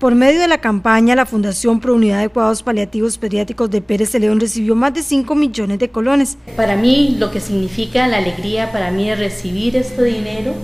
Por medio de la campaña, la Fundación Pro Unidad de Cuidados Paliativos Pediátricos de Pérez de León recibió más de 5 millones de colones. Para mí, lo que significa la alegría para mí es recibir este dinero,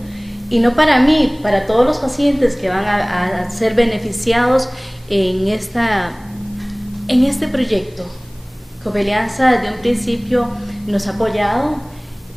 y no para mí, para todos los pacientes que van a, ser beneficiados en, esta, en este proyecto. Copelianza desde un principio nos ha apoyado.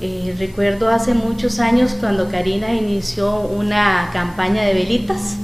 Eh, recuerdo hace muchos años cuando Karina inició una campaña de velitas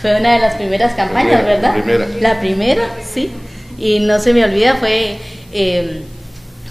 fue una de las primeras campañas, ¿verdad? La primera. La primera, sí. Y no se me olvida, fue eh,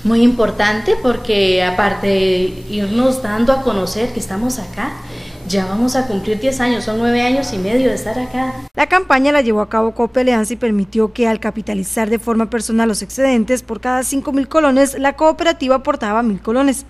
muy importante porque aparte de irnos dando a conocer que estamos acá, ya vamos a cumplir 10 años, son 9 años y medio de estar acá. La campaña la llevó a cabo Coopeleanza y permitió que al capitalizar de forma personal los excedentes por cada 5 mil colones, la cooperativa aportaba mil colones.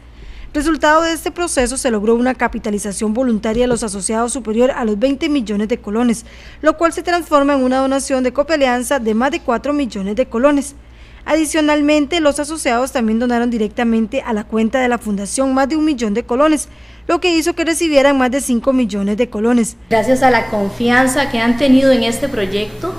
Resultado de este proceso se logró una capitalización voluntaria de los asociados superior a los 20 millones de colones, lo cual se transforma en una donación de Copealianza de más de 4 millones de colones. Adicionalmente, los asociados también donaron directamente a la cuenta de la fundación más de un millón de colones, lo que hizo que recibieran más de 5 millones de colones. Gracias a la confianza que han tenido en este proyecto,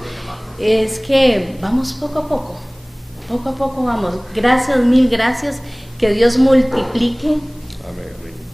es que vamos poco a poco, poco a poco vamos. Gracias, mil gracias que Dios multiplique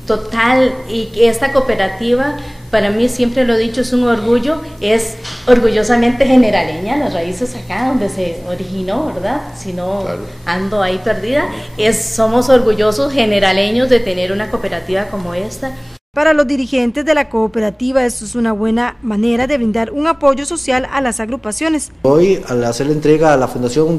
total y que esta cooperativa para mí siempre lo he dicho es un orgullo, es orgullosamente generaleña, las raíces acá donde se originó, ¿verdad? Si no ando ahí perdida, es somos orgullosos generaleños de tener una cooperativa como esta. Para los dirigentes de la cooperativa, esto es una buena manera de brindar un apoyo social a las agrupaciones. Hoy, al hacer la entrega a la Fundación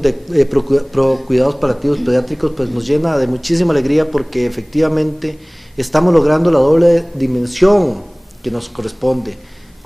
de Pro, Cuidados Paliativos Pediátricos, pues nos llena de muchísima alegría porque efectivamente estamos logrando la doble dimensión que nos corresponde.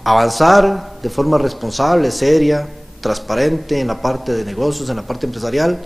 Avanzar de forma responsable, seria, transparente en la parte de negocios, en la parte empresarial,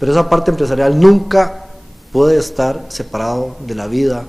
pero esa parte empresarial nunca puede estar separado de la vida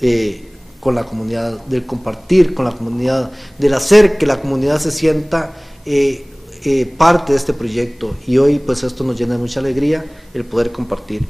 eh, con la comunidad, del compartir con la comunidad, del hacer que la comunidad se sienta eh, eh, parte de este proyecto. Y hoy pues esto nos llena de mucha alegría el poder compartir.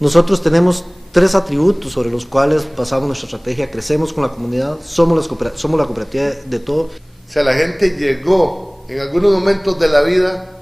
Nosotros tenemos tres atributos sobre los cuales basamos nuestra estrategia, crecemos con la comunidad, somos, la cooperativa de todo. O sea, la gente llegó en algunos momentos de la vida,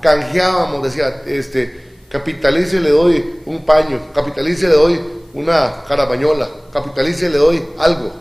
canjeábamos, decía, este, capitalice le doy un paño, capitalice le doy una carabañola, capitalice le doy algo.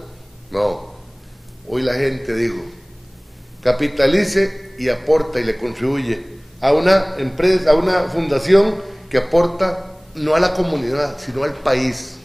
No, hoy la gente dijo, capitalice y aporta y le contribuye a una empresa, a una fundación que aporta no a la comunidad, sino al país,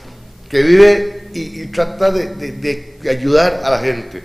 que vive y, trata de, de, ayudar a la gente.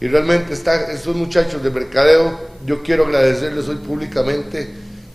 Y realmente está, estos muchachos de mercadeo, yo quiero agradecerles hoy públicamente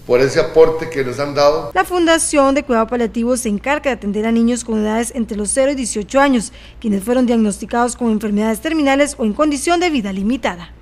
por ese aporte que nos han dado. La Fundación de Cuidado Paliativo se encarga de atender a niños con edades entre los 0 y 18 años, quienes fueron diagnosticados con enfermedades terminales o en condición de vida limitada.